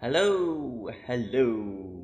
Hello, hello.